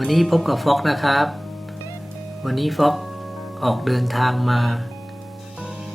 วันนี้พบกับฟ็อกนะครับ วันนี้ฟ็อกออกเดินทางมา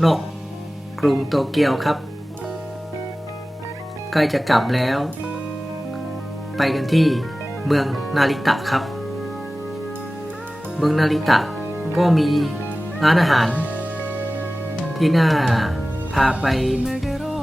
นอกกรุงโตเกียวครับ ใกล้จะกลับแล้ว ไปกันที่เมืองนาริตะครับ เมืองนาริตะก็มีร้านอาหาร ที่น่าพาไป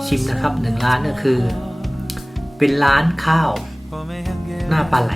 ชิมนะครับหนึ่งร้านก็คือ เป็นร้านข้าว หน้าปลาไหล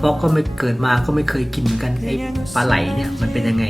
ครับฟอกก็ไม่เกิดมาก็ไม่เคยกินเหมือนกันไอ้ปลาไหลเนี่ยมันเป็นยังไง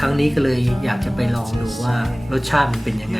ครั้งนี้ก็เลยอยากจะไปลองดูว่ารสชาติมันเป็นยังไง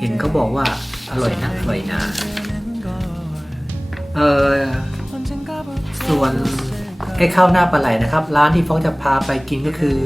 เห็นเขาบอกว่าอร่อยนักอร่อยหนาเออส่วนไอ้ข้าวหน้าปลาไหลนะครับ ร้านที่ฟอกจะพาไปกินก็คือ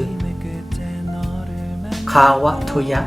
คาวะโทยะ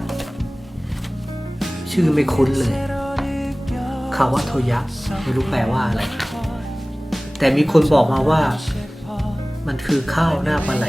ชื่อไม่คุ้นเลยคาวะโทยะ ไม่รู้แปลว่าอะไร แต่มีคนบอกมาว่า มันคือข้าวหน้าปลาไหล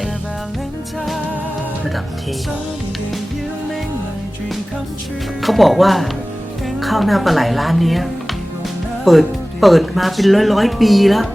ระดับเทพเขาบอกว่าข้าวหน้าปลาไหลร้านเนี้ยเปิดเปิดมาเป็นร้อยร้อยปีแล้ว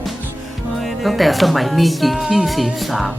ตั้งแต่สมัยมีกี่ที่สี่สาม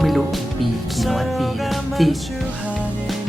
ไม่รู้กี่ปีกี่ร้อยปีแล้วที่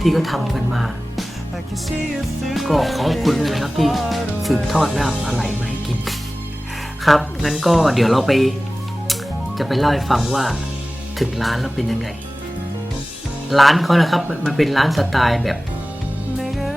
ที่เขาทำกันมา ก็ขอบคุณด้วยนะครับที่สืบทอดหน้ำอะไรมาให้กินครับ งั้นก็เดี๋ยวเราไป จะไปเล่าให้ฟังว่าถึงร้านแล้วเป็นยังไง ร้านเขานะครับ มันเป็นร้านสไตล์แบบ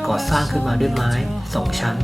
ก่อสร้างขึ้นมาด้วยไม้สองชั้น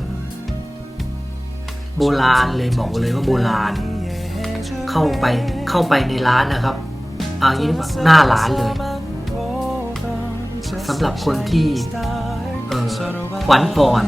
โบราณเลยบอกเลยว่าโบราณ เข้าไปเข้าไปในร้านนะครับเอางี้ดีกว่าหน้าร้านเลยสำหรับคนที่เออขวัญอ่อน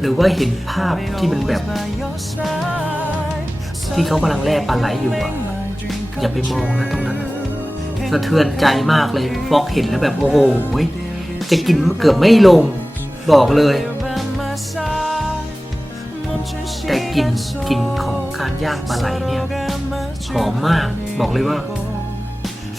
หรือว่าเห็นภาพที่มันแบบ ที่เขากำลังแล่ปลาไหลอยู่อะ อย่าไปมองนะตรงนั้นอะสะเทือนใจมากเลยฟอกเห็นแล้วแบบโอ้โหจะกินเกือบไม่ลงบอกเลย แต่กลิ่นกลิ่นของการย่างปลาไหลเนี่ยหอมมากบอกเลยว่า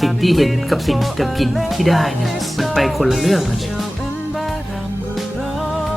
สิ่งที่เห็นกับสิ่งจะกินที่ได้เนี่ยมันไปคนละเรื่องกันเลย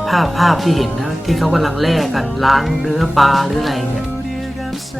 ภาพภาพที่เห็นนะที่เขากำลังแล่กันล้างเนื้อปลาหรืออะไรเนี่ย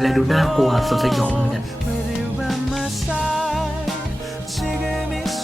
และดูน่ากลัวสดสยองเหมือนกัน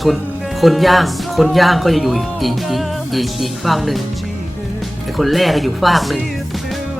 คนคนย่างคนย่างก็จะอยู่อีกอีกอีกอีกอีกฝั่งหนึ่งไอ้คนแรกก็อยู่ฝั่งหนึ่ง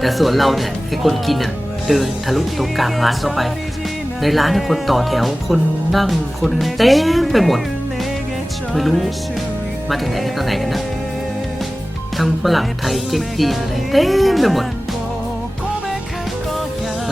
แต่ส่วนเราเนี่ยไอ้คนกินอะเดินทะลุตรงกลางร้านเข้าไป ในร้านเนี่ยคนต่อแถวคนนั่งคนเต็มไปหมดไม่รู้มาจากไหนกันตอนไหนกันนะทั้งฝรั่งไทยเจ๊กจีนอะไรเต็มไปหมด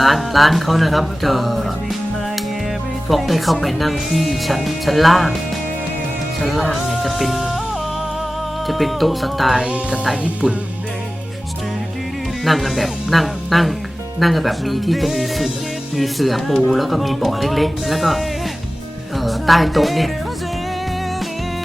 ร้านร้านเขานะครับเจอฟอกได้เข้าไปนั่งที่ชั้นชั้นล่าง ชั้นล่างเนี่ยจะเป็น จะเป็นโต๊ะสไตล์สไตล์ญี่ปุ่น นั่งกันแบบนั่งนั่งนั่งกันแบบมีที่จะมีเสื่อมีเสื่อปูแล้วก็มีเบาะเล็กๆ แล้วก็เออใต้โต๊ะเนี่ย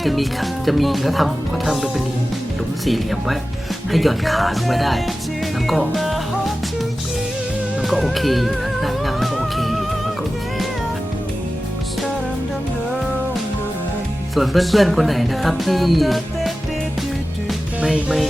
จะมีจะมีเขาทำเขาทำไปเป็นหลุมสี่เหลี่ยมไว้ ให้หย่อนขาลงไปได้ แล้วก็ ก็โอเคอยู่นะนั่งนั่งแล้วก็โอเคอยู่มันก็โอเค ส่วนเพื่อนๆคนไหนนะครับที่ไม่ไม่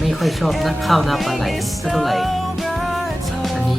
ไม่ค่อยชอบนักข้าวหน้าปลาไหลสักเท่าไหร่ อันนี้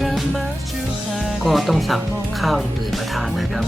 ก็ต้องสั่งข้าวอย่างอื่นมาทานนะครับ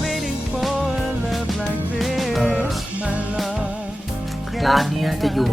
เออร้านนี้จะอยู่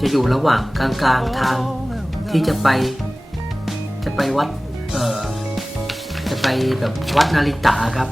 จะอยู่ระหว่างกลางๆทางที่จะไป จะไปวัด เอ่อจะไปแบบวัดนาริตะครับ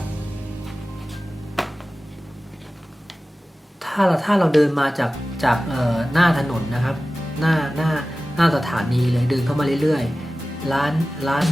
ถ้าเราถ้าเราเดินมาจากจากหน้าถนนนะครับ หน้าหน้าหน้าสถานีเลยเดินเข้ามาเรื่อยๆ ร้านร้าน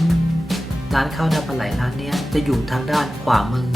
ร้านข้าวหน้าปลาไหลร้านเนี้ยจะอยู่ทางด้านขวามือ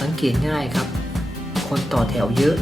สังเกตง่ายครับ คนต่อแถวเยอะ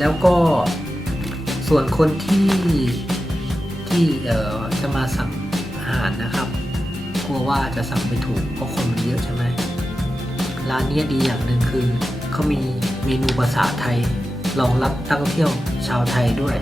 แล้วก็ส่วนคนที่ ที่เอ่อจะมาสั่งอาหารนะครับ กลัวว่าจะสั่งไม่ถูกเพราะคนมันเยอะใช่ไหมร้านเนี้ยดีอย่างหนึ่งคือเขามีเมนูภาษาไทยรองรับนักท่องเที่ยวชาวไทยด้วย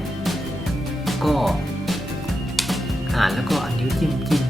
ก็อ่านแล้วก็อันนิ้วจิ้มจิ้ม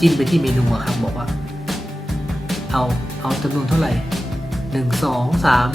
จิ้มไปที่เมนูอะครับบอกว่า เอาเอาจำนวนเท่าไหร่หนึ่งสองสาม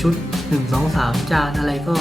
ชุดหนึ่งสองสามจานอะไรก็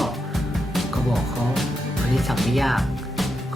ก็บอกเขาอันนี้สั่งไม่ยาก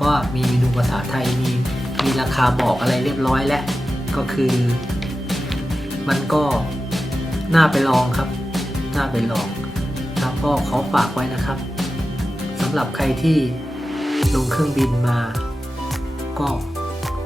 ก็มีเมนูภาษาไทยมีมีราคาบอกอะไรเรียบร้อยแล้วก็คือ มันก็น่าไปลองครับ น่าไปลองครับก็ขอฝากไว้นะครับสำหรับใครที่ลงเครื่องบินมา ก็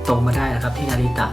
ตรงมาได้นะครับที่นาริตะ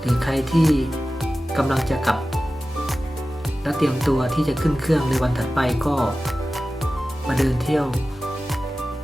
หรือใครที่กำลังจะกลับ และเตรียมตัวที่จะขึ้นเครื่องในวันถัดไปก็มาเดินเที่ยว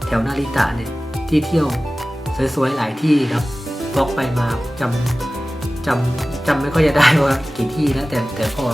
แถวนาริตะเนี่ย ที่เที่ยวสวยๆหลายที่ครับบล็อกไปมาจำจำจำไม่ค่อยจะได้ว่ากี่ที่นะแต่แต่พอ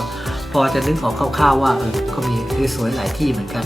พอจะนึกออกคร่าวๆว่าเออก็มีสวยๆหลายที่เหมือนกัน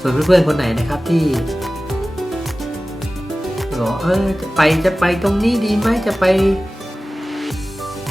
ส่วนเพื่อนๆคนไหนนะครับที่บอกเออจะไปจะไปตรงนี้ดีไหมจะไป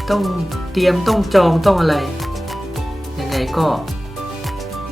ต้องเตรียมต้องจองต้องอะไร ยังไงก็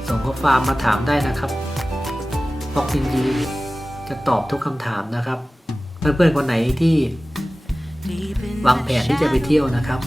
ส่งข้อความมาถามได้นะครับพอกยินดี จะตอบทุกคำถามนะครับ เพื่อนๆคนไหนที่วางแผนที่จะไปเที่ยวนะครับ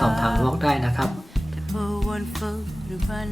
สอบถามวอกได้นะครับ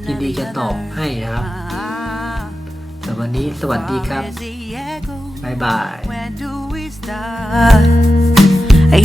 ยินดีจะตอบให้นะครับสำหรับวันนี้สวัสดีครับบ๊ายบาย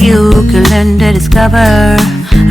You can learn to discover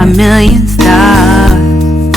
a million stars.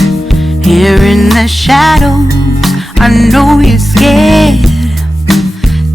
Here in the shadows, I know you're scared.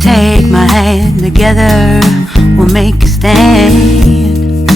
Take my hand together, we'll make a stand.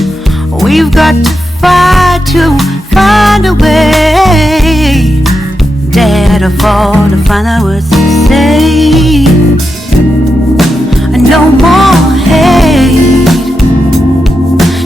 We've got to fight to find a way. Dare to fall to find the words to say. No more hate.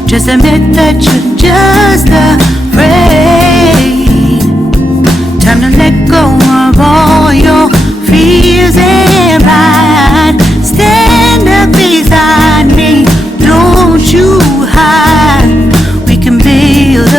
Just admit that you're just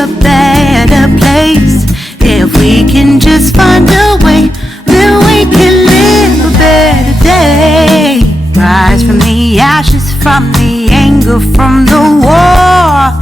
a better place if we can just find a way. Then we can live a better day. Rise from the ashes, from the anger, from the war.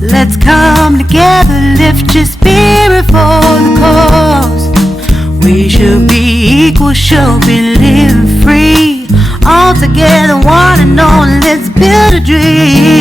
Let's come together, lift your spirit for the cause. We should be equal, should be living free. All together, one and all, let's build a dream.